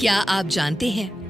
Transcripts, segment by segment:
क्या आप जानते हैं?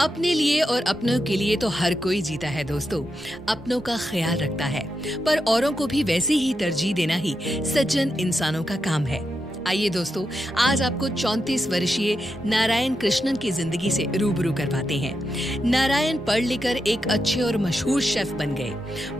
अपने लिए और अपनों के लिए तो हर कोई जीता है दोस्तों। अपनों का ख्याल रखता है। पर औरों को भी वैसे ही तरजीह देना ही सज्जन इंसानों का काम है। आइए दोस्तों, आज आपको 34 वर्षीय नारायण कृष्णन की ज़िंदगी से रूबरू करवाते हैं। नारायण पढ़ लिखकर एक अच्छे और मशहूर शेफ बन गए।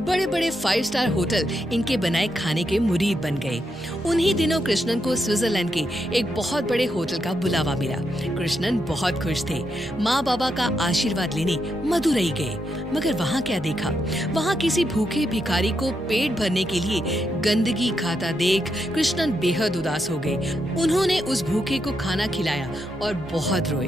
बड़े बड़े फाइव स्टार होटल इनके बनाए खाने के मुरीद बन गए। उन्हीं दिनों कृष्णन को स्विट्जरलैंड के एक बहुत बड़े होटल का बुलावा मिला। कृष्णन बहुत खुश थे। माँ बाबा का आशीर्वाद लेने मदुरई गए। मगर वहाँ क्या देखा? वहाँ किसी भूखे भिखारी को पेट भरने के लिए गंदगी खाता देख कृष्णन बेहद उदास हो गए। उन्होंने उस भूखे को खाना खिलाया और बहुत रोए।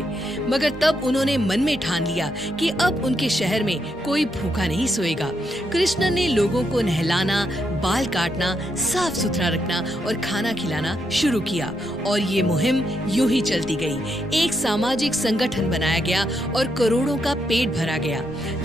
मगर तब उन्होंने मन में ठान लिया कि अब उनके शहर में कोई भूखा नहीं सोएगा। कृष्ण ने लोगों को नहलाना, बाल काटना साफ़ सुथरा रखना और खाना खिलाना शुरू किया और ये मुहिम यूँ ही चलती गई। एक सामाजिक संगठन बनाया गया और करोड़ों का पेट भरा गया।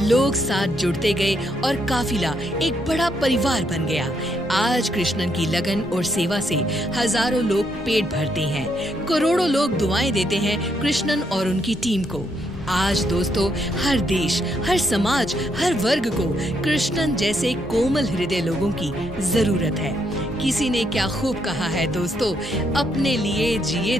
लोग साथ जुड़ते गए और काफिला एक बड़ा परिवार बन गया। आज कृष्णन की लगन और सेवा से हज़ारों लोग पेट भरते हैं। करोड़ों लोग दुआएँ देते हैं कृष्णन और उनकी टीम को। आज दोस्तों, हर देश, हर समाज, हर वर्ग को कृष्णन जैसे कोमल हृदय लोगों की ज़रूरत है। किसी ने क्या खूब कहा है दोस्तों? अपने लिए जिए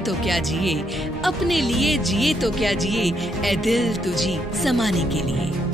तो क्या जिए? अपने लिए जिए तो क्या जिए? ए दिल तुझी समाने के लिए।